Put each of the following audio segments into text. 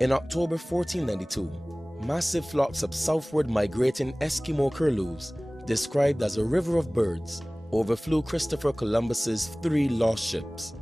In October 1492, massive flocks of southward migrating Eskimo curlews, described as a river of birds, overflew Christopher Columbus's three lost ships.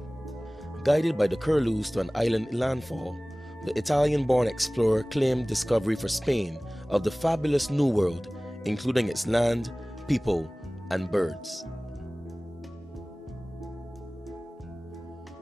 Guided by the curlews to an island landfall, the Italian-born explorer claimed discovery for Spain of the fabulous New World, including its land, people, and birds.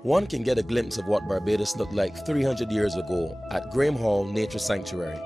One can get a glimpse of what Barbados looked like 300 years ago at Graeme Hall Nature Sanctuary.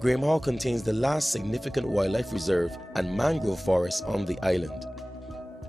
Graeme Hall contains the last significant wildlife reserve and mangrove forest on the island.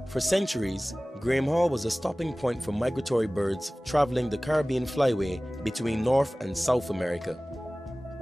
For centuries, Graeme Hall was a stopping point for migratory birds traveling the Caribbean flyway between North and South America.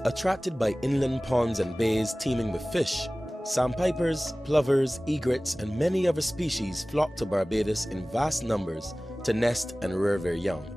Attracted by inland ponds and bays teeming with fish, Sandpipers, plovers, egrets, and many other species flock to Barbados in vast numbers to nest and rear their young.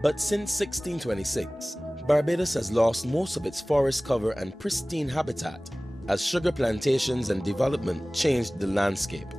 But since 1626, Barbados has lost most of its forest cover and pristine habitat as sugar plantations and development changed the landscape.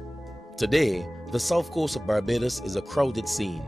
Today, the south coast of Barbados is a crowded scene,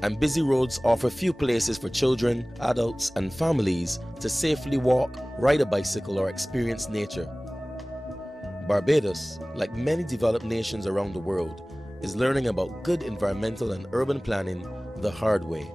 and busy roads offer few places for children, adults, and families to safely walk, ride a bicycle, or experience nature. Barbados, like many developed nations around the world, is learning about good environmental and urban planning the hard way.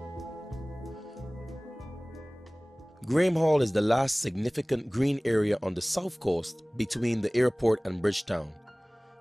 Graeme Hall is the last significant green area on the south coast between the airport and Bridgetown.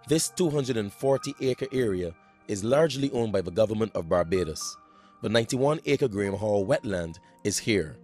This 240 acre area is largely owned by the government of Barbados. The 91 acre Graeme Hall wetland is here.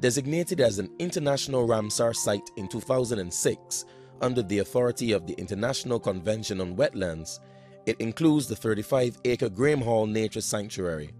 Designated as an international Ramsar site in 2006, under the authority of the International Convention on Wetlands, it includes the 35 acre Graeme Hall Nature Sanctuary.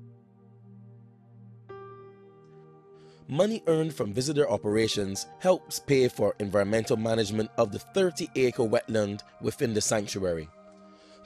Money earned from visitor operations helps pay for environmental management of the 30 acre wetland within the sanctuary.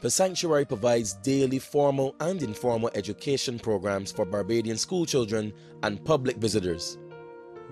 The sanctuary provides daily formal and informal education programs for Barbadian schoolchildren and public visitors.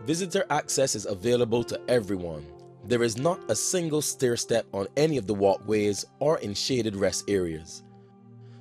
Visitor access is available to everyone. There is not a single stair step on any of the walkways or in shaded rest areas.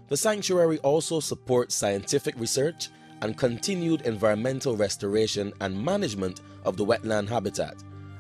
The sanctuary also supports scientific research and continued environmental restoration and management of the wetland habitat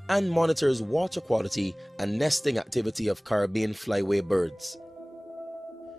and monitors water quality and nesting activity of Caribbean flyway birds.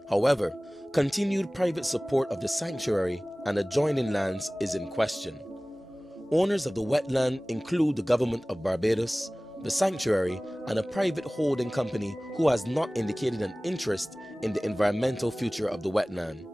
However, continued private support of the sanctuary and adjoining lands is in question. Owners of the wetland include the government of Barbados, the sanctuary, and a private holding company who has not indicated an interest in the environmental future of the wetland.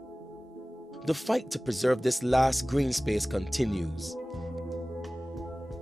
The fight to preserve this last green space continues.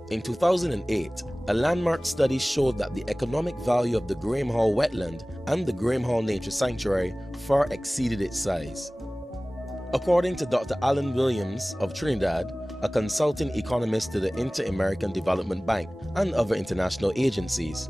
In 2008, a landmark study showed that the economic value of the Graeme Hall wetland and the Graeme Hall Nature Sanctuary far exceeded its size. According to Dr. Alan Williams of Trinidad, a consulting economist to the Inter-American Development Bank and other international agencies.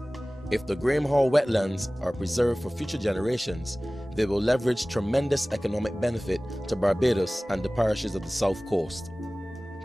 If the Graeme Hall wetlands are preserved for future generations, they will leverage tremendous economic benefit to Barbados and the parishes of the south coast.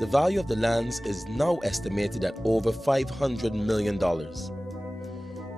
The value of the lands is now estimated at over $500 million.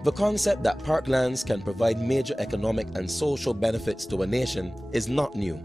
The concept that parklands can provide major economic and social benefits to a nation is not new.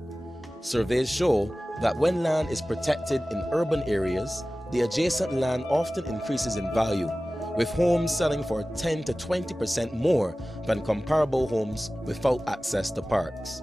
Surveys show that when land is protected in urban areas, the adjacent land often increases in value, with homes selling for 10 to 20% more than comparable homes without access to parks.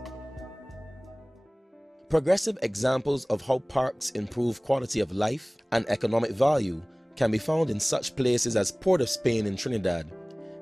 Progressive examples of how parks improve quality of life and economic value can be found in such places as Port of Spain in Trinidad.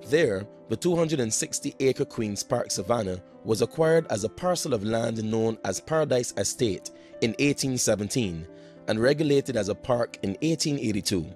There, the 260 acre Queen's Park Savannah was acquired as a parcel of land known as Paradise Estate in 1817 and regulated as a park in 1882.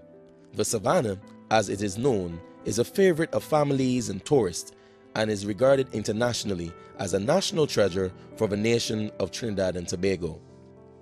The Savannah, as it is known, is a favorite of families and tourists and is regarded internationally as a national treasure for the nation of Trinidad and Tobago.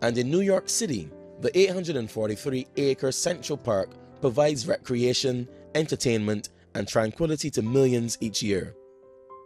And in New York City, the 843 acre Central Park provides recreation, entertainment, and tranquility to millions each year.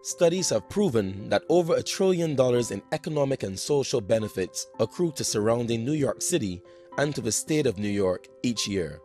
Studies have proven that over a trillion dollars in economic and social benefits accrue to surrounding New York City and to the state of New York each year.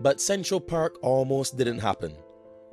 But Central Park almost didn't happen.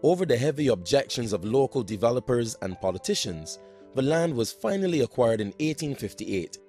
Over the heavy objections of local developers and politicians, the land was finally acquired in 1858.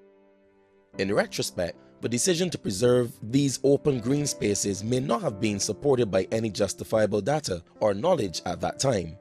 In retrospect, the decision to preserve these open green spaces may not have been supported by any justifiable data or knowledge at that time.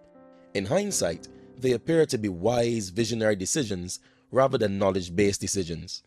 In hindsight, they appear to be wise visionary decisions rather than knowledge based decisions.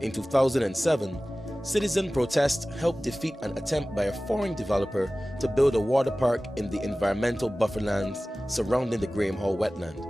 In 2007, citizen protests helped defeat an attempt by a foreign developer to build a water park in the environmental bufferlands surrounding the Graeme Hall wetland.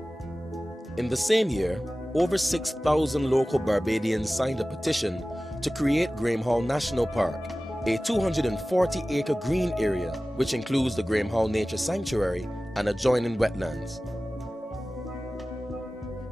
In the same year, over 6,000 local Barbadians signed a petition to create Graeme Hall National Park, a 240 acre green area which includes the Graeme Hall Nature Sanctuary and adjoining wetlands.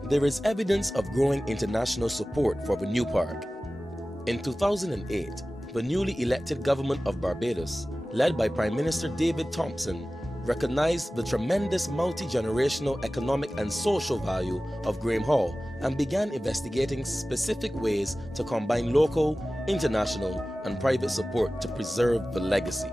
There is evidence of growing international support for the new park. In 2008, the newly elected government of Barbados, led by Prime Minister David Thompson, recognized the tremendous multi-generational economic and social value of Graeme Hall and began investigating specific ways to combine local, international, and private support to preserve the legacy.